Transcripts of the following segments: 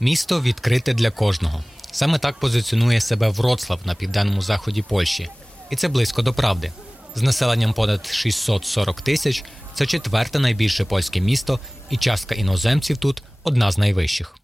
Місто відкрите для кожного. Саме так позиціонує себе Вроцлав на південному заході Польщі, і це близько до правди. З населенням понад 640 тисяч це четверте найбільше польське місто, і частка іноземців тут одна з найвищих.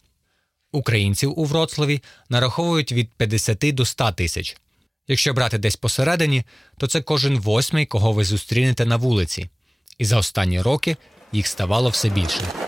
Українців у Вроцлаві нараховують від 50 до 100 тисяч. Якщо брати десь посередині, то це кожен восьмий, кого ви зустрінете на вулиці. І за останні роки їх ставало все більше.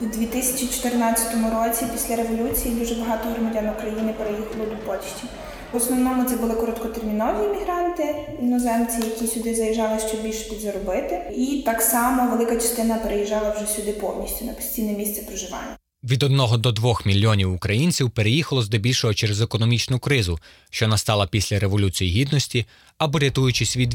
У 2014 році, після революції, дуже багато громадян України переїхало до Польщі. В основному це були короткотермінові мігранти, іноземці, які сюди заїжджали, щоб більше підзаробити. І так само велика частина переїжджала вже сюди повністю на постійне місце проживання. Від 1 до 2 мільйонів українців переїхало здебільшого через економічну кризу, що настала після Революції Гідності або рятуючись від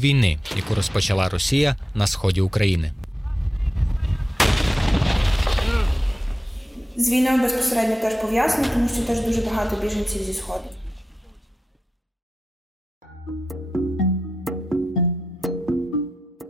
війни, яку розпочала Росія на сході України. З війною безпосередньо теж пов'язано, тому що теж дуже багато біженців зі сходу.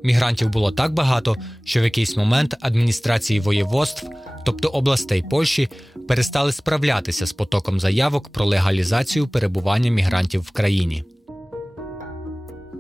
Мігрантів було так багато, що в якийсь момент адміністрації воєводств, тобто областей Польщі, перестали справлятися з потоком заявок про легалізацію перебування мігрантів в країні.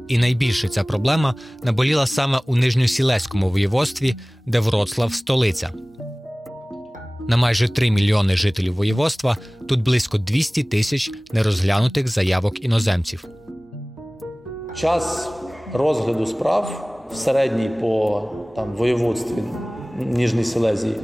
І найбільше ця проблема наболіла саме у Нижньосілеському воєводстві, де Вроцлав столиця. На майже 3 мільйони жителів воєводства тут близько 200 тисяч нерозглянутих заявок іноземців. Час розгляду справ в середній по там, воєводстві Ніжній Силезії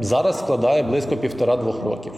зараз складає близько півтора-двох років.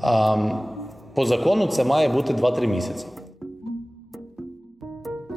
А по закону це має бути 2-3 місяці.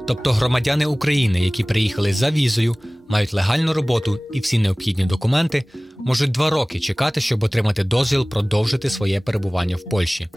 Тобто громадяни України, які приїхали за візою, мають легальну роботу і всі необхідні документи, можуть два роки чекати, щоб отримати дозвіл продовжити своє перебування в Польщі.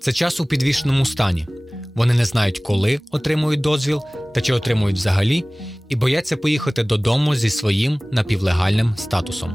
Це час у підвішеному стані. Вони не знають, коли отримують дозвіл та чи отримують взагалі, і бояться поїхати додому зі своїм напівлегальним статусом.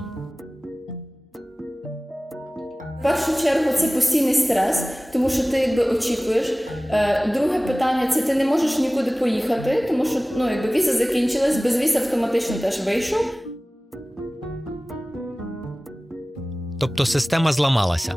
В першу чергу це постійний стрес, тому що ти якби очікуєш. Е, Друге питання це ти не можеш нікуди поїхати, тому що ну, якби віза закінчилась, без віз автоматично теж вийшов. Тобто система зламалася.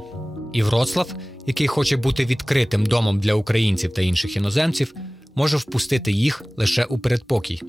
І Вроцлав, який хоче бути відкритим домом для українців та інших іноземців, може впустити їх лише у передпокій.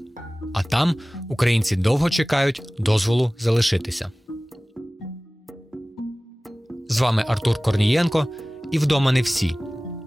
А там українці довго чекають дозволу залишитися. З вами Артур Корнієнко і вдома не всі.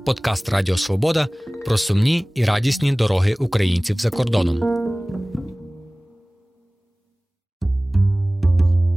Подкаст Радіо Свобода про сумні і радісні дороги українців за кордоном.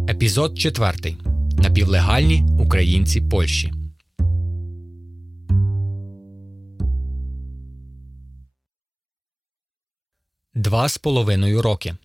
Епізод 4. Напівлегальні українці Польщі. Два з половиною роки.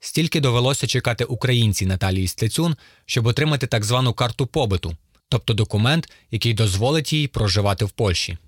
Стільки довелося чекати українці Наталії Стецюн, щоб отримати так звану карту побиту, тобто документ, який дозволить їй проживати в Польщі.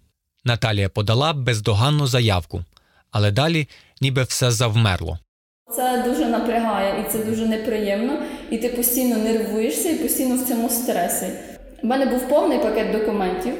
Наталія подала бездоганну заявку, але далі ніби все завмерло. Це дуже напрягає і це дуже неприємно. І ти постійно нервуєшся і постійно в цьому стресі. У мене був повний пакет документів,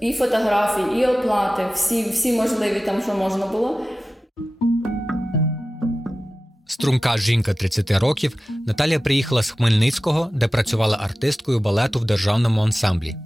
і фотографій, і оплати, всі, всі можливі там, що можна було. Струнка жінка 30 років Наталія приїхала з Хмельницького, де працювала артисткою балету в державному ансамблі.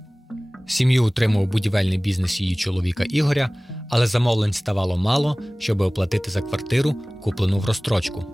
Сім'ю утримував будівельний бізнес її чоловіка Ігоря, але замовлень ставало мало, щоб оплатити за квартиру, куплену в розстрочку.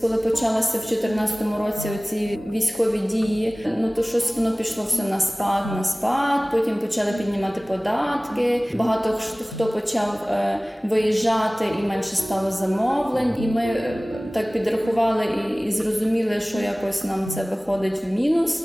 Коли почалося в 2014 році оці військові дії, ну то щось воно пішло все на спад, на спад. Потім почали піднімати податки. Багато хто почав е, виїжджати, і менше стало замовлень. І ми е, так підрахували і, і зрозуміли, що якось нам це виходить в мінус.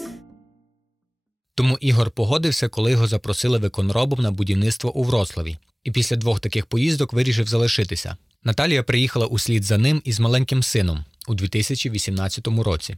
Тому Ігор погодився, коли його запросили виконробом на будівництво у Вроцлаві, і після двох таких поїздок вирішив залишитися. Наталія приїхала услід за ним із маленьким сином у 2018 році.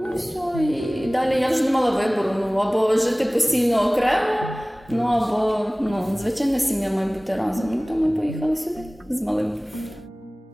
Ну все, і далі я вже не мала вибору. Ну або жити постійно окремо, ну або ну звичайно, сім'я має бути разом. Ну, то ми поїхали сюди з малим.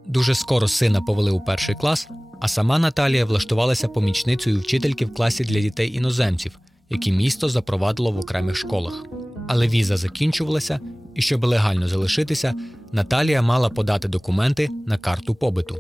Дуже скоро сина повели у перший клас, а сама Наталія влаштувалася помічницею вчительки в класі для дітей іноземців, які місто запровадило в окремих школах. Але віза закінчувалася, і щоб легально залишитися, Наталія мала подати документи на карту побиту.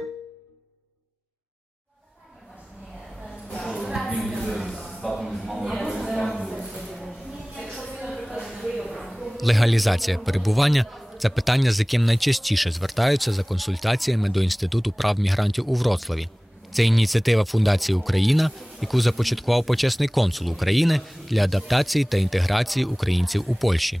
Легалізація перебування це питання, з яким найчастіше звертаються за консультаціями до Інституту прав мігрантів у Вроцлаві. Це ініціатива Фундації Україна, яку започаткував почесний консул України для адаптації та інтеграції українців у Польщі.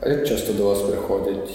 А як часто до вас приходять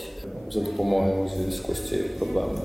за допомогою у зв'язку з цією проблемою?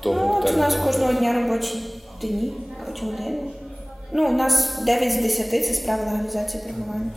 Того Ну, от у нас кожного дня робочі дні, робочі години. Ну, у нас 9 з 10 це справа легалізації перебування.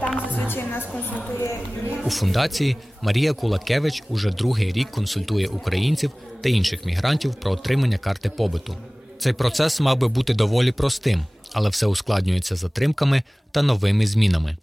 Там зазвичай нас консультує У фундації Марія Кулакевич уже другий рік консультує українців та інших мігрантів про отримання карти побиту. Цей процес мав би бути доволі простим, але все ускладнюється затримками та новими змінами.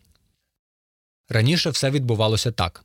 Раніше все відбувалося так: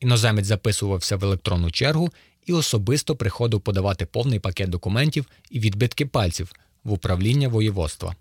іноземець записувався в електронну чергу і особисто приходив подавати повний пакет документів і відбитки пальців в управління воєводства.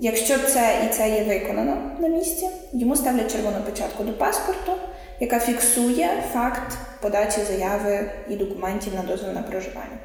Якщо це і це є виконано на місці, йому ставлять червону печатку до паспорту, яка фіксує факт подачі заяви і документів на дозвіл на проживання.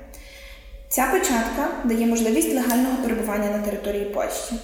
Ця печатка дає можливість легального перебування на території Польщі.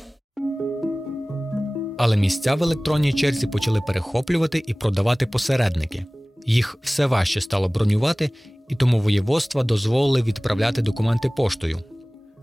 Але місця в електронній черзі почали перехоплювати і продавати посередники. Їх все важче стало бронювати, і тому воєводства дозволили відправляти документи поштою.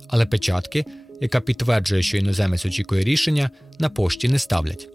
Але печатки, яка підтверджує, що іноземець очікує рішення, на пошті не ставлять.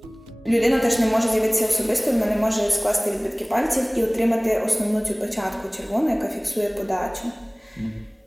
Людина теж не може з'явитися особисто, вона не може скласти відбитки пальців і отримати основну цю печатку червону, яка фіксує подачу.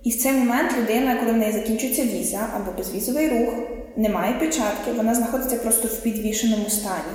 І в цей момент людина, коли в неї закінчується віза або безвізовий рух, немає печатки, вона знаходиться просто в підвішеному стані.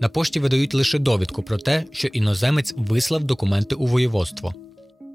На пошті видають лише довідку про те, що іноземець вислав документи у воєводство.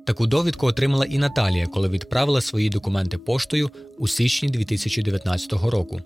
Таку довідку отримала і Наталія, коли відправила свої документи поштою у січні 2019 року.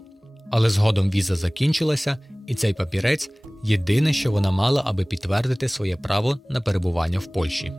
Але згодом віза закінчилася, і цей папірець єдине, що вона мала, аби підтвердити своє право на перебування в Польщі.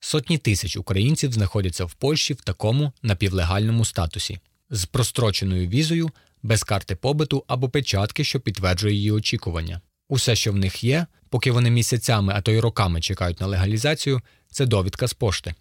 Сотні тисяч українців знаходяться в Польщі в такому напівлегальному статусі з простроченою візою, без карти побиту або печатки, що підтверджує її очікування. Усе, що в них є, поки вони місяцями, а то й роками чекають на легалізацію, це довідка з пошти.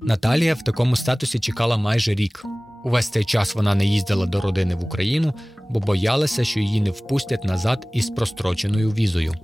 Наталія в такому статусі чекала майже рік. Увесь цей час вона не їздила до родини в Україну, бо боялася, що її не впустять назад із простроченою візою.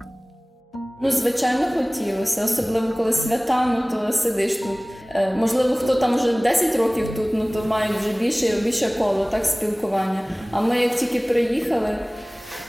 Ну, звичайно, хотілося, особливо коли свята, ну то сидиш тут. Е, можливо, хто там вже 10 років тут, ну то мають вже більше більше коло так спілкування. А ми як тільки приїхали,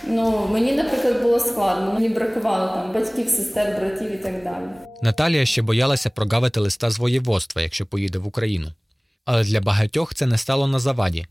ну мені, наприклад, було складно. Мені бракувало там батьків, сестер, братів і так далі. Наталія ще боялася прогавити листа з воєводства, якщо поїде в Україну. Але для багатьох це не стало на заваді.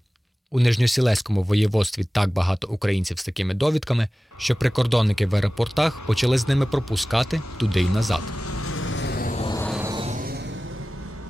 У Нижньосілеському воєводстві так багато українців з такими довідками, що прикордонники в аеропортах почали з ними пропускати туди й назад.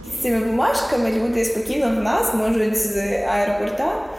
З цими бумажками люди спокійно в нас можуть з аеропорта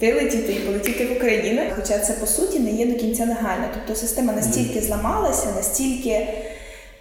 вилетіти і полетіти в Україну. Хоча це по суті не є до кінця легально. Тобто система настільки зламалася, настільки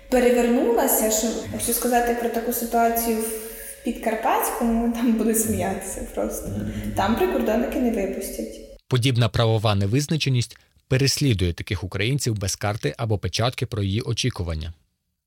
перевернулася, що якщо сказати про таку ситуацію в Підкарпатському, там буде сміятися просто. Там прикордонники не випустять. Подібна правова невизначеність переслідує таких українців без карти або печатки про її очікування.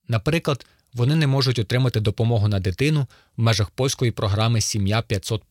Наприклад, вони не можуть отримати допомогу на дитину в межах польської програми Сім'я 500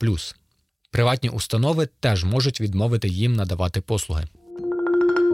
Приватні установи теж можуть відмовити їм надавати послуги.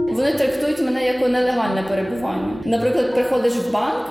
Вони трактують мене як нелегальне перебування. Наприклад, приходиш в банк,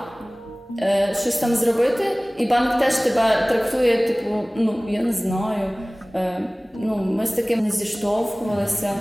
е, щось там зробити, і банк теж тебе трактує, типу, ну я не знаю. Е, ну, ми з таким не зіштовхувалися.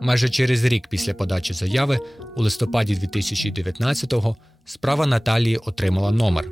Майже через рік після подачі заяви, у листопаді 2019-го, справа Наталії отримала номер.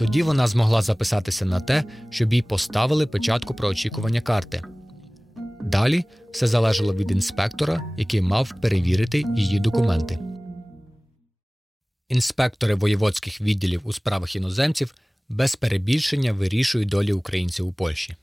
Тоді вона змогла записатися на те, щоб їй поставили печатку про очікування карти. Далі все залежало від інспектора, який мав перевірити її документи. Інспектори воєводських відділів у справах іноземців без перебільшення вирішують долі українців у Польщі.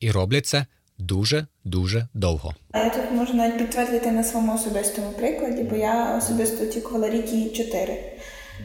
І роблять це дуже дуже довго. Я тут можу навіть підтвердити на своєму особистому прикладі, бо я особисто очікувала рік і чотири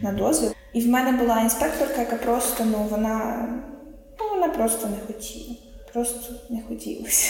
на дозвіл. І в мене була інспекторка, яка просто ну вона ну вона просто не хотіла. Просто не хотілося.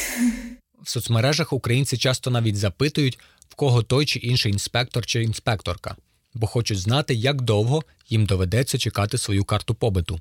В соцмережах українці часто навіть запитують, в кого той чи інший інспектор чи інспекторка, бо хочуть знати, як довго їм доведеться чекати свою карту побиту.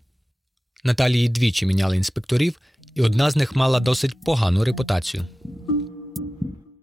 Наталії двічі міняли інспекторів, і одна з них мала досить погану репутацію.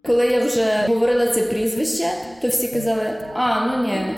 Коли я вже говорила це прізвище, то всі казали: а, ну ні,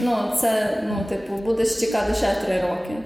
ну це, ну, типу, будеш чекати ще три роки.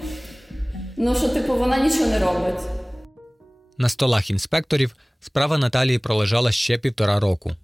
Ну, що, типу, вона нічого не робить. На столах інспекторів справа Наталії пролежала ще півтора року.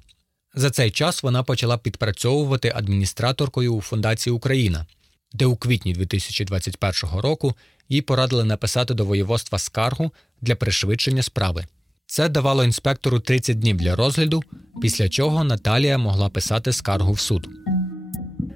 За цей час вона почала підпрацьовувати адміністраторкою у Фундації Україна, де у квітні 2021 року їй порадили написати до воєводства скаргу для пришвидшення справи. Це давало інспектору 30 днів для розгляду, після чого Наталія могла писати скаргу в суд.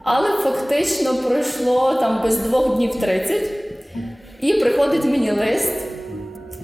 Але фактично пройшло там без двох днів 30, і приходить мені лист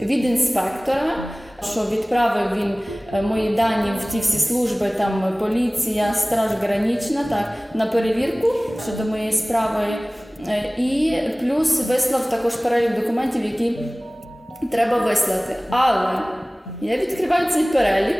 від інспектора, що відправив він е, мої дані в ті всі служби, там поліція, страж гранічна, так, на перевірку щодо моєї справи. Е, І плюс вислав також перелік документів, які треба вислати. Але я відкриваю цей перелік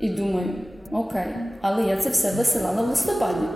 і думаю, окей, але я це все висилала в листопаді.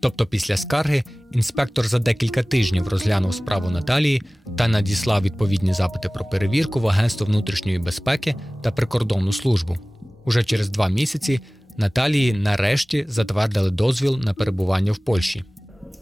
Тобто після скарги інспектор за декілька тижнів розглянув справу Наталії та надіслав відповідні запити про перевірку в Агентство внутрішньої безпеки та прикордонну службу. Уже через два місяці Наталії нарешті затвердили дозвіл на перебування в Польщі.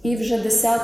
І вже 10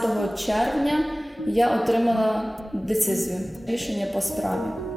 червня я отримала децизію, рішення по справі.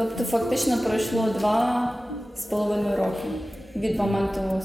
Тобто, фактично пройшло два з половиною роки від моменту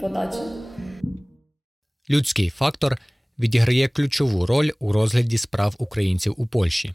подачі. Людський фактор відіграє ключову роль у розгляді справ українців у Польщі.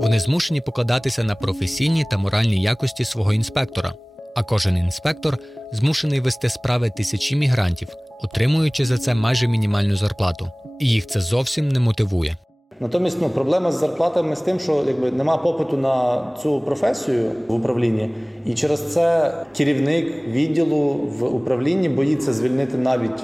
Вони змушені покладатися на професійні та моральні якості свого інспектора, а кожен інспектор змушений вести справи тисячі мігрантів, отримуючи за це майже мінімальну зарплату, і їх це зовсім не мотивує. Натомість ну, проблема з зарплатами з тим, що якби нема попиту на цю професію в управлінні, і через це керівник відділу в управлінні боїться звільнити навіть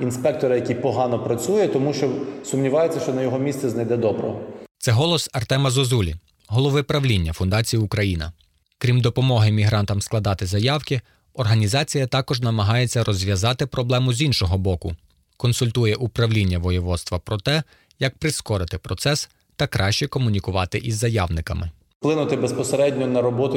інспектора, який погано працює, тому що сумнівається, що на його місце знайде доброго. Це голос Артема Зозулі, голови правління Фундації Україна. Крім допомоги мігрантам складати заявки, організація також намагається розв'язати проблему з іншого боку, консультує управління воєводства про те, як прискорити процес та краще комунікувати із заявниками. Вплинути безпосередньо на роботу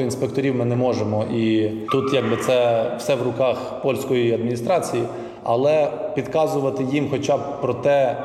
інспекторів ми не можемо, і тут якби це все в руках польської адміністрації, але підказувати їм, хоча б про те,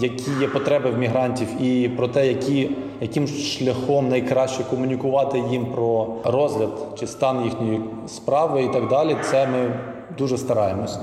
які є потреби в мігрантів, і про те, які, яким шляхом найкраще комунікувати їм про розгляд чи стан їхньої справи і так далі. Це ми дуже стараємось.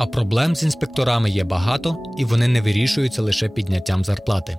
А проблем з інспекторами є багато, і вони не вирішуються лише підняттям зарплати.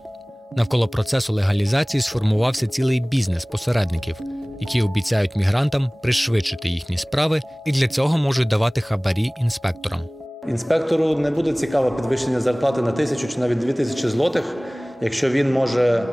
Навколо процесу легалізації сформувався цілий бізнес посередників, які обіцяють мігрантам пришвидшити їхні справи і для цього можуть давати хабарі інспекторам. Інспектору не буде цікаво підвищення зарплати на тисячу чи навіть дві тисячі злотих, якщо він може,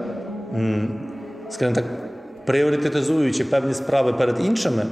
скажімо так, пріоритетизуючи певні справи перед іншими,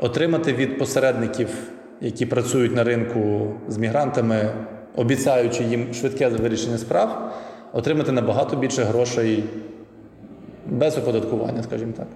отримати від посередників, які працюють на ринку з мігрантами, обіцяючи їм швидке вирішення справ, отримати набагато більше грошей без оподаткування, скажімо так.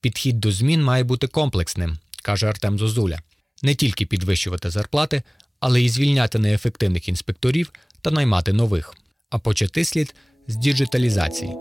Підхід до змін має бути комплексним, каже Артем Зозуля. Не тільки підвищувати зарплати, але й звільняти неефективних інспекторів та наймати нових. А почати слід з діджиталізації.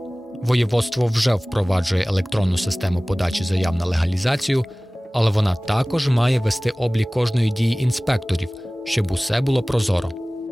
Воєводство вже впроваджує електронну систему подачі заяв на легалізацію, але вона також має вести облік кожної дії інспекторів, щоб усе було прозоро.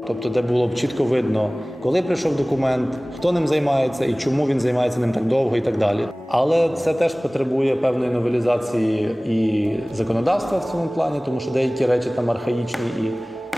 Тобто, де було б чітко видно, коли прийшов документ, хто ним займається і чому він займається ним так довго і так далі. Але це теж потребує певної новелізації і законодавства в цьому плані, тому що деякі речі там архаїчні і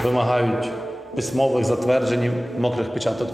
вимагають письмових затверджень мокрих печаток.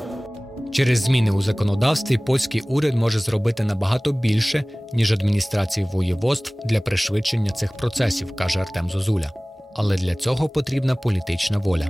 Через зміни у законодавстві польський уряд може зробити набагато більше, ніж адміністрації воєводств для пришвидшення цих процесів, каже Артем Зозуля. Але для цього потрібна політична воля.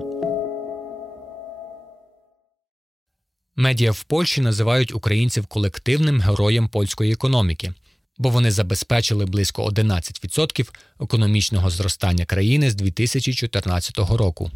Медіа в Польщі називають українців колективним героєм польської економіки, бо вони забезпечили близько 11% економічного зростання країни з 2014 року.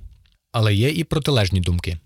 Але є і протилежні думки.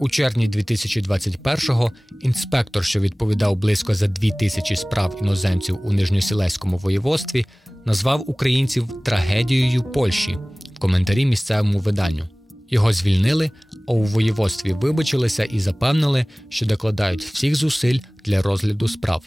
У червні 2021-го інспектор, що відповідав близько за дві тисячі справ іноземців у Нижньосілеському воєводстві, назвав українців трагедією Польщі в коментарі місцевому виданню. Його звільнили, а у воєводстві вибачилися і запевнили, що докладають всіх зусиль для розгляду справ.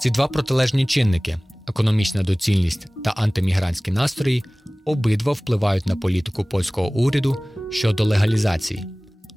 Ці два протилежні чинники економічна доцільність та антимігрантські настрої обидва впливають на політику польського уряду щодо легалізації.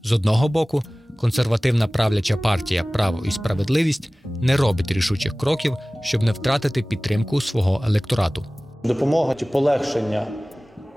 З одного боку, консервативна правляча партія Право і справедливість не робить рішучих кроків, щоб не втратити підтримку свого електорату. Допомога чи полегшення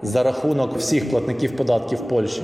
за рахунок всіх платників податків Польщі,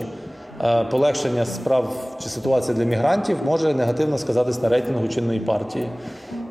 е, полегшення справ чи ситуації для мігрантів може негативно сказатись на рейтингу чинної партії,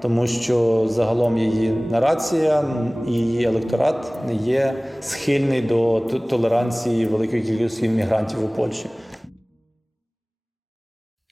тому що загалом її нарація і її електорат не є схильний до толеранції великої кількості мігрантів у Польщі.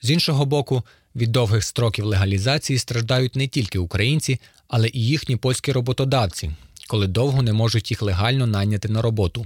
З іншого боку, від довгих строків легалізації страждають не тільки українці, але і їхні польські роботодавці, коли довго не можуть їх легально найняти на роботу.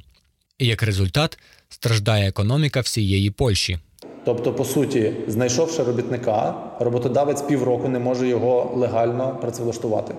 І як результат страждає економіка всієї Польщі. Тобто, по суті, знайшовши робітника, роботодавець півроку не може його легально працевлаштувати,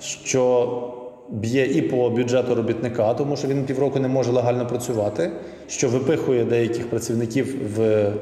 що б'є і по бюджету робітника, тому що він півроку не може легально працювати, що випихує деяких працівників в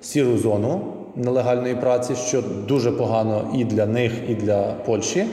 сіру зону нелегальної праці, що дуже погано і для них, і для Польщі,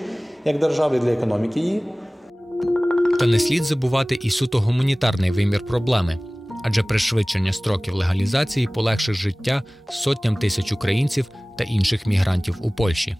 як держави, і для економіки її. Та не слід забувати і суто гуманітарний вимір проблеми, адже пришвидшення строків легалізації полегшить життя сотням тисяч українців та інших мігрантів у Польщі.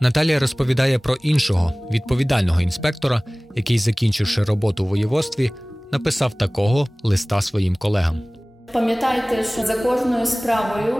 Наталія розповідає про іншого відповідального інспектора, який, закінчивши роботу у воєводстві, написав такого листа своїм колегам. Пам'ятайте, що за кожною справою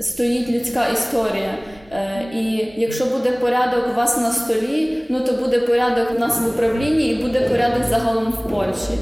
стоїть людська історія. Е, І якщо буде порядок у вас на столі, ну то буде порядок у нас в управлінні і буде порядок загалом в Польщі.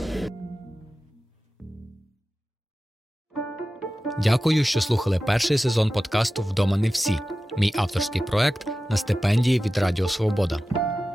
Дякую, що слухали перший сезон подкасту Вдома не всі. Мій авторський проект на стипендії від Радіо Свобода.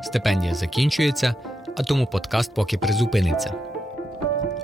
Стипендія закінчується, а тому подкаст поки призупиниться.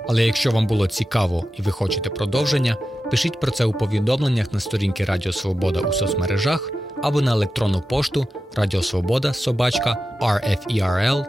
Але якщо вам було цікаво і ви хочете продовження, пишіть про це у повідомленнях на сторінки Радіо Свобода у соцмережах або на електронну пошту радіосвобода собачка rferl.org.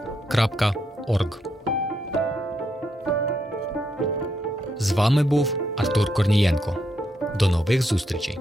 З вами був Артур Корнієнко. До нових зустрічей!